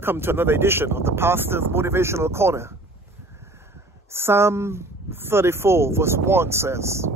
welcome to another edition of the Pastor's Motivational Corner. Psalm 34 verse 1 says,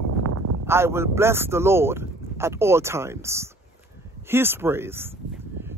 I will bless the Lord at all times. His praise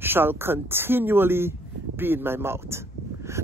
shall continually be in my mouth.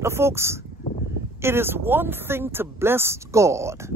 Now folks, it is one thing to bless God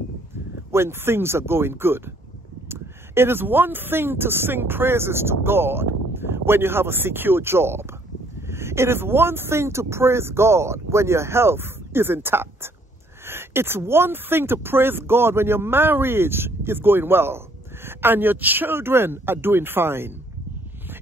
when things are going good. It is one thing to sing praises to God when you have a secure job. It is one thing to praise God when your health is intact. It's one thing to praise God when your marriage is going well and your children are doing fine.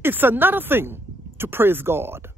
It's another thing to praise God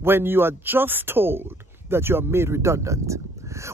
when you are just told that you are made redundant.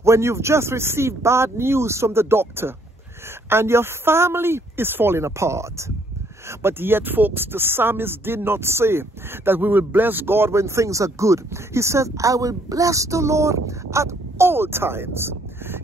When you've just received bad news from the doctor and your family is falling apart. But yet, folks, the psalmist did not say that we will bless God when things are good. He said, I will bless the Lord at all times.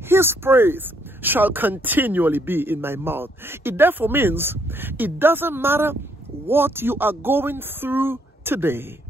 His praise shall continually be in my mouth. It therefore means it doesn't matter what you are going through today,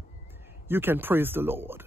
you can praise the Lord.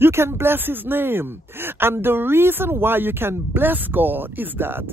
You can bless his name. And the reason why you can bless God is that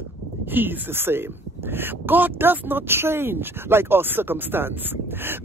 he is the same. God does not change like our circumstance.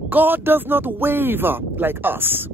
God does not waver like us.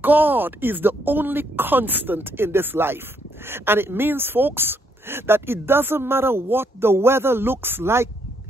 God is the only constant in this life. And it means, folks, that it doesn't matter what the weather looks like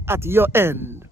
at your end.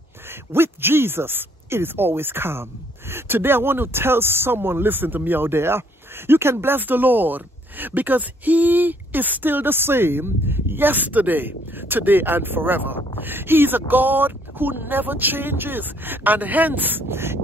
With Jesus, it is always calm. Today, I want to tell someone, listen to me out there, you can bless the Lord because he is still the same yesterday, today, and forever. He is a God who never changes. And hence,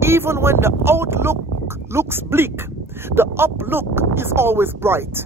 even when the outlook looks bleak, the uplook is always bright.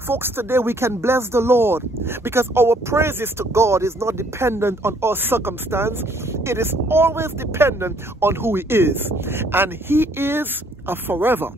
Folks, today we can bless the Lord because our praises to God is not dependent on our circumstance. It is always dependent on who He is. And He is a forever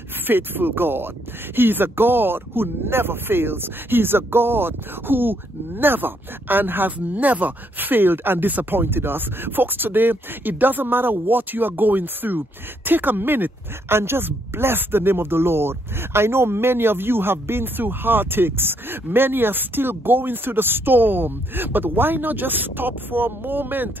faithful God. He's a God who never fails. He's a God who never and has never failed and disappointed us. Folks, today, it doesn't matter what you are going through. Take a minute and just bless the name of the Lord. I know many of you have been through heartaches. Many are still going through the storm. But why not just stop for a moment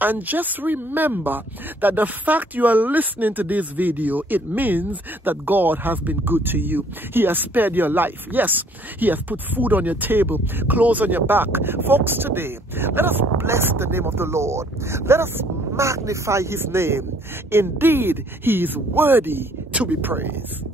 and just remember that the fact you are listening to this video, it means that God has been good to you. He has spared your life. Yes, He has put food on your table, clothes on your back. Folks, today, let us bless the name of the Lord. Let us magnify His name. Indeed, He is worthy to be praised.